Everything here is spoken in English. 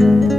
you.